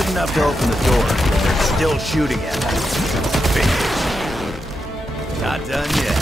Good enough to open the door. They're still shooting at us. Finish. Not done yet.